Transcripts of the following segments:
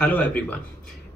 Hello everyone.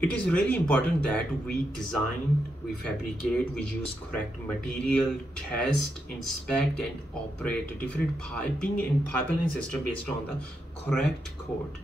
It is really important that we design, we fabricate, we use correct material, test, inspect and operate different piping and pipeline system based on the correct code.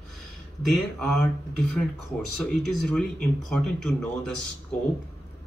There are different codes so it is really important to know the scope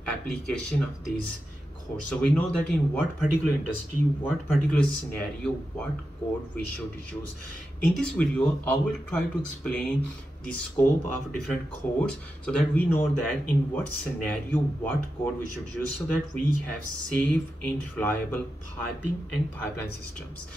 application of these codes. So we know that in what particular industry, what particular scenario, what code we should use. In this video, I will try to explain the scope of different codes so that we know that in what scenario what code we should use so that we have safe and reliable piping and pipeline systems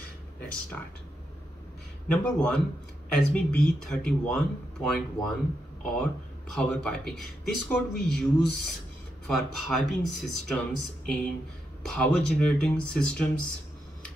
let's start number one ASME B31.1 or power piping this code we use for piping systems in power generating systems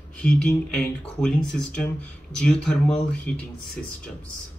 heating and cooling system geothermal heating systems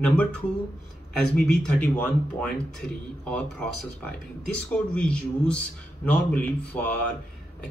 Number two, ASME B31.3 or process piping. This code we use normally for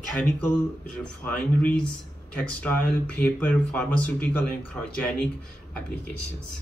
chemical refineries, textile, paper, pharmaceutical and cryogenic applications.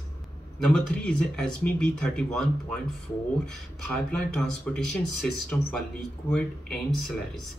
Number three is the ASME B31.4 pipeline transportation system for liquid and slurries.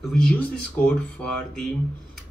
We use this code for the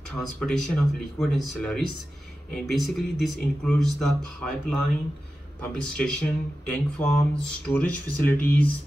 transportation of liquid and slurries and basically this includes the pipeline pumping station tank farm storage facilities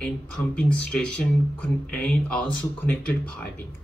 and pumping station and also connected piping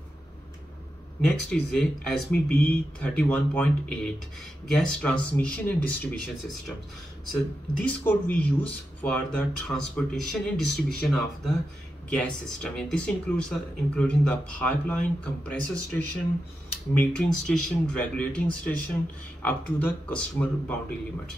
Next is a ASME B31.8 gas transmission and distribution systems. So this code we use for the transportation and distribution of the gas system. And this includes the including the pipeline compressor station metering station regulating station up to the customer boundary limit.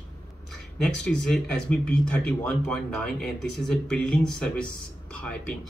Next is a ASME B31.9 and this is a building service piping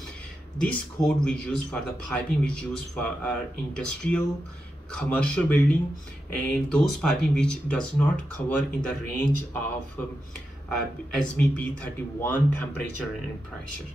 this code we use for the piping we use for our industrial commercial building and those piping which does not cover in the range of um, uh, ASME B31 temperature and pressure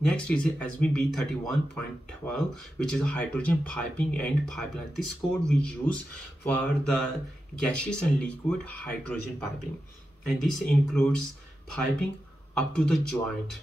Next is ASME B31.12 which is a hydrogen piping and pipeline. This code we use for the gaseous and liquid hydrogen piping and this includes piping up to the joint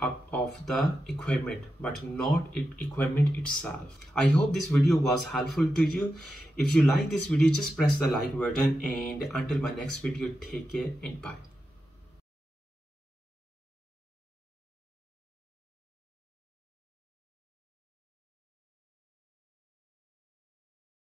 of the equipment but not it equipment itself. I hope this video was helpful to you. If you like this video just press the like button and until my next video take care and bye